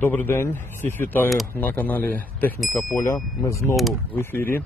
Добрий день, всіх вітаю на каналі Техніка Поля. Ми знову в ефірі.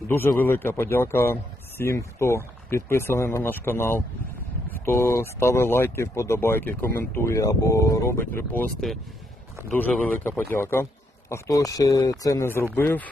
Дуже велика подяка всім, хто підписаний на наш канал, хто ставить лайки, подобайки, коментує або робить репости. Дуже велика подяка. А хто ще це не зробив,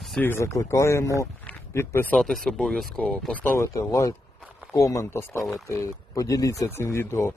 всіх закликаємо підписатись обов'язково, поставити лайк, комент оставити, поділіться цим відео.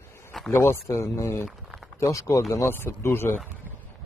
Для вас це не тяжко, для нас це дуже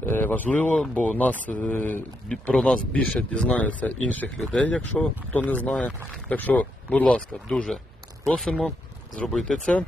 е, важливо, бо нас, е, про нас більше дізнаються інших людей, якщо хто не знає. Так що, будь ласка, дуже просимо зробити це.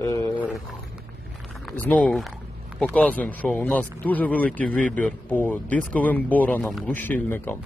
Е, Знову показуємо, що у нас дуже великий вибір по дисковим боронам, лущильникам,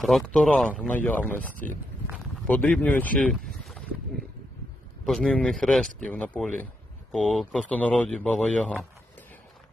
трактора наявності, подрібнюючи пожнивних рештків на полі, по простонароді Баба Яга.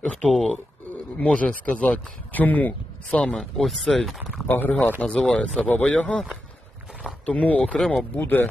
Хто е, може сказати, чому саме ось цей агрегат називається Баба Яга, тому окремо буде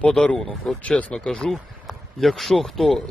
подарунок. От чесно кажу, якщо хто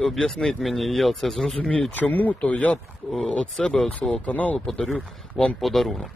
об'яснить мені, і я це зрозумію чому, то я е, від себе, від свого каналу подарю вам подарунок.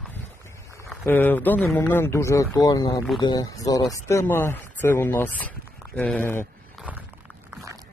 Е, В даний момент дуже актуальна буде зараз тема. Це у нас е,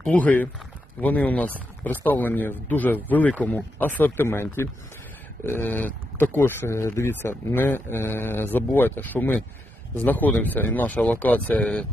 плуги. Вони у нас представлені в дуже великому асортименті. Е, також е, дивіться, не е, забувайте, що ми знаходимося і наша локація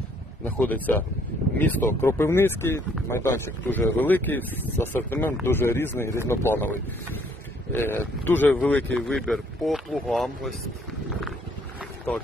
знаходиться місто Кропивницький. Майданчик дуже великий, асортимент дуже різний, різноплановий. Дуже великий вибір по плугам. Ось так.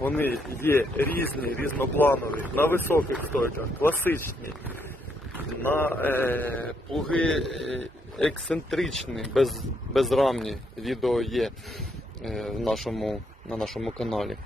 Вони є різні, різнопланові, на високих стойках, класичні, на е, плуги е, ексцентричні, без, безрамні. Відео є е, в нашому, на нашому каналі.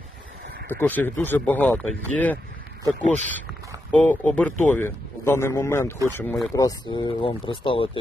Також їх дуже багато. Є також по обертові. В даний момент хочемо якраз е, вам представити.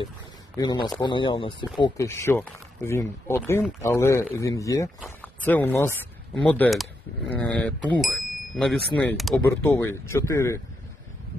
Він у нас по наявності поки що він один, але він є. Це у нас модель е, плуг навісний обертовий 4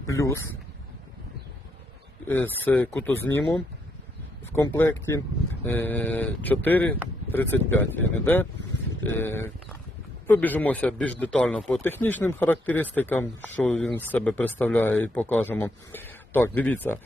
плюс е, з кутознімом в комплекті е, 4,35 він іде. Е, Пробіжимося більш детально по технічним характеристикам, що він з себе представляє і покажемо. Так, дивіться,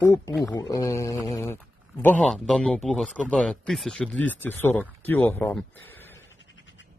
по плугу е, вага даного плуга складає 1240 кг.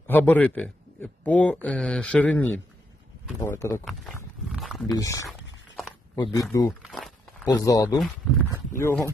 Габарити по е, ширині. Давайте так більш обіду позаду його.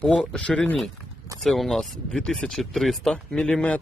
По ширині це у нас 2300 мм,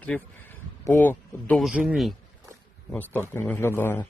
по довжині, ось так він виглядає,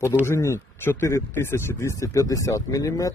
по довжині 4250 мм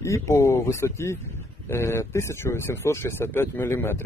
і по висоті е, 1765 мм.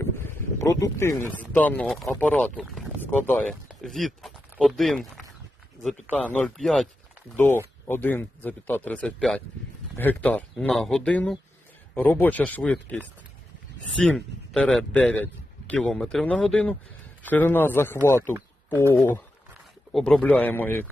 Продуктивність даного апарату складає від 1,05 до 1,35 гектар на годину. Робоча швидкість 7-9 км на годину. Ширина захвату по обробляємої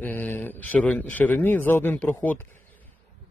е, ширині за один проход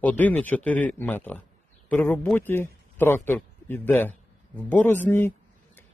1,4 метра. При роботі трактор йде в борозні.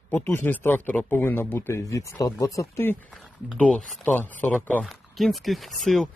Потужність трактора повинна бути від 120 до 140 кінських сил.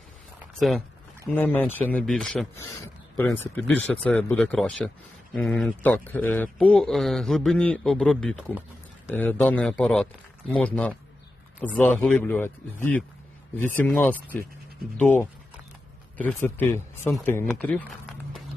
Це не менше, не більше. Принципі, більше це буде краще. Так, е, по е, глибині обробітку е, даний апарат можна заглиблювати від 18 до 30 сантиметрів.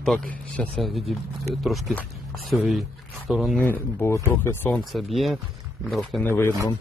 Так, зараз я відійду трошки з цієї сторони, бо трохи сонце б'є, трохи не видно.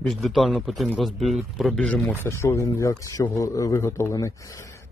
Більш детально потім розбі- пробіжимося, що він як з чого виготовлений.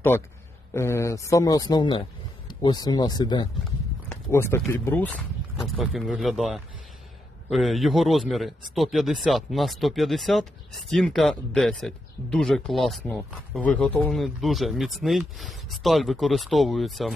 Так, саме основне, ось у нас іде ось такий брус, ось так він виглядає. Е, Його розміри 150 на 150, стінка 10. Дуже класно виготовлений, дуже міцний. Сталь використовується,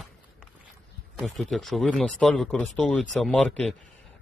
ось тут, якщо видно, сталь використовується марки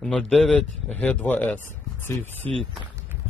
09 G2S. Ці всі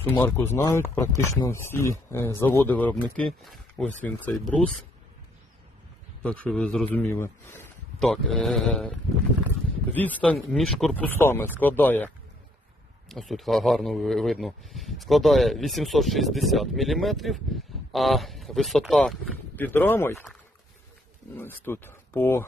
цю марку знають, практично всі е, заводи-виробники. Ось він цей брус. Так що ви зрозуміли. Так, е- відстань між корпусами складає, ось тут гарно видно, складає 860 мм, а висота під рамою, ось тут по,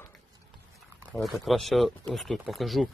давайте краще ось тут покажу,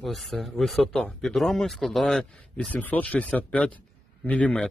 ось висота під рамою складає 865 мм.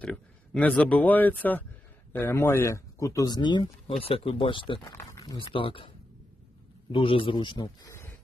Не забивається, має кутознім, ось як ви бачите, ось так. Дуже зручно.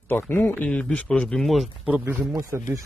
Так, ну і більш пробіжимо- пробіжимося більш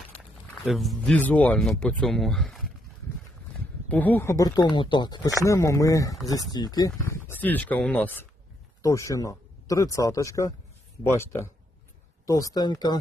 е, візуально по цьому пугу обертому. Так, почнемо ми зі стійки. Стійка у нас товщина 30 Бачите, товстенька,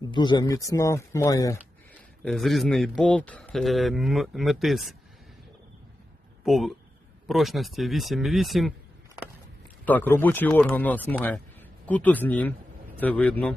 дуже міцна, має е, зрізний болт, е, метис прочності 8,8. Так, робочий орган у нас має кутознім, це видно.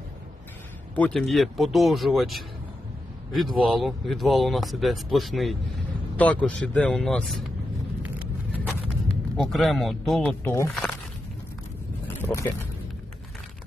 Потім є подовжувач відвалу. Відвал у нас іде сплошний. Також іде у нас окремо долото. Трохи.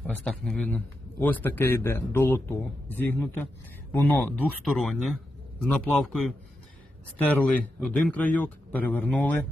Ось так не видно. Ось таке йде долото зігнуте. Воно двохстороннє з наплавкою. Стерли один крайок, перевернули,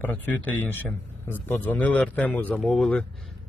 працюєте іншим. Подзвонили Артему, замовили,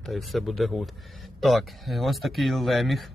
та й все буде гуд. Так, е, ось такий леміг,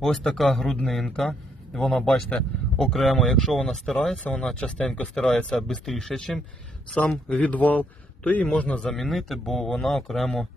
ось така груднинка. Вона, бачите, окремо, якщо вона стирається, вона частенько стирається швидше, ніж сам відвал, то її можна замінити, бо вона окремо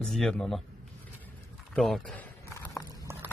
з'єднана. Так.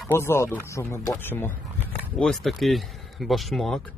Позаду, що ми бачимо? Ось такий башмак.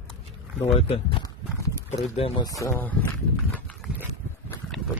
Давайте пройдемося.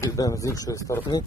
Підійдемо з іншої сторони.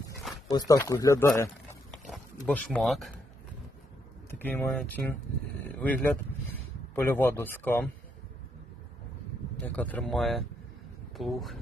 Ось так виглядає башмак. Такий має чин вигляд. Польова доска, яка тримає плуг.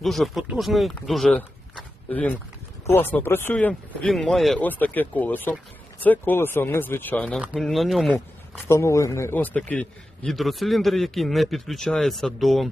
Дуже потужний, дуже він класно працює. Він має ось таке колесо. Це колесо незвичайне. На ньому встановлений ось такий гідроциліндр, який не підключається до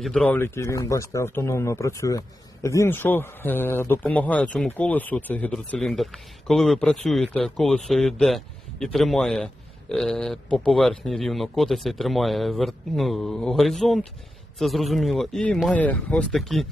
гідравліки. Він, бачите, автономно працює. Він що е, допомагає цьому колесу, цей гідроциліндр. Коли ви працюєте, колесо йде і тримає е, по поверхні рівно, котиться і тримає ну, горизонт, це зрозуміло. І має ось такі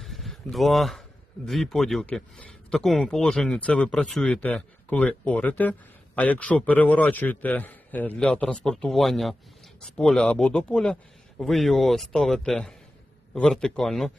два, дві поділки. В такому положенні це ви працюєте, коли орете. А якщо переворачуєте е, для транспортування з поля або до поля, ви його ставите вертикально.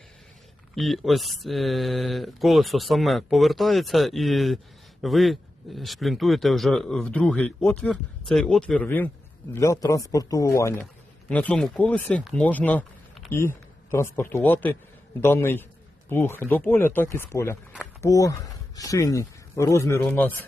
І ось е, колесо саме повертається, і ви шплінтуєте вже в другий отвір. Цей отвір він для транспортування. На цьому колесі можна і транспортувати даний плуг до поля, так і з поля. По шині розмір у нас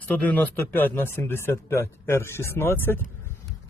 195 на 75 R16,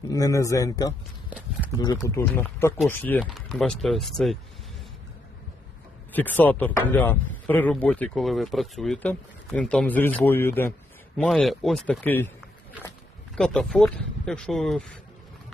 не низенька, дуже потужна. Також є, бачите, ось цей фіксатор для при роботі, коли ви працюєте. Він там з різьбою йде. Має ось такий катафот, якщо ви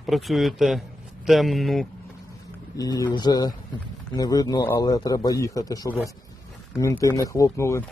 працюєте в темну і вже не видно, але треба їхати, щоб вас мінти не хлопнули.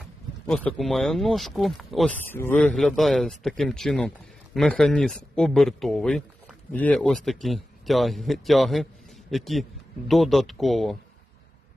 Ось таку має ножку. Ось виглядає з таким чином механізм обертовий. Є ось такі тяги, які додатково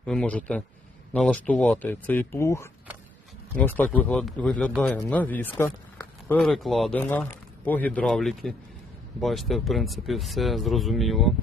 ви можете налаштувати цей плуг. Ось так виглядає навіска, перекладена по гідравліки. Бачите, в принципі, все зрозуміло.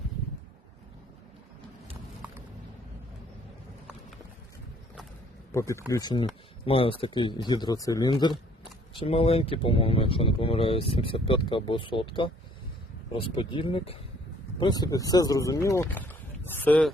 По підключенні має ось такий гідроциліндр чи маленький, по-моєму, якщо не помиляюсь, 75 або сотка. Розподільник. Принципі, все зрозуміло. Все,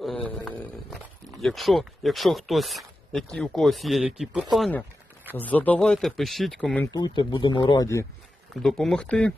е, якщо, якщо хтось, які, у когось є які питання, задавайте, пишіть, коментуйте, будемо раді допомогти.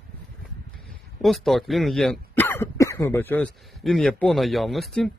Ось так, він є, вибачаюсь, він є по наявності.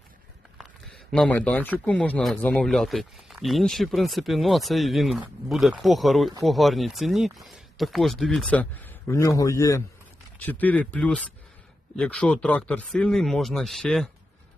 На майданчику можна замовляти і інші, в принципі. Ну а цей він буде по, гару- по гарній ціні. Також дивіться, в нього є 4 плюс. Якщо трактор сильний, можна ще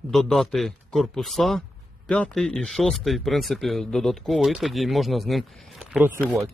додати корпуса п'ятий і шостий, в принципі, додатково, і тоді можна з ним працювати.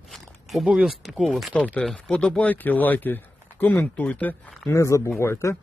Обов'язково ставте вподобайки, лайки, коментуйте, не забувайте.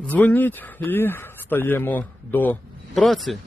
Дзвоніть і стаємо до праці.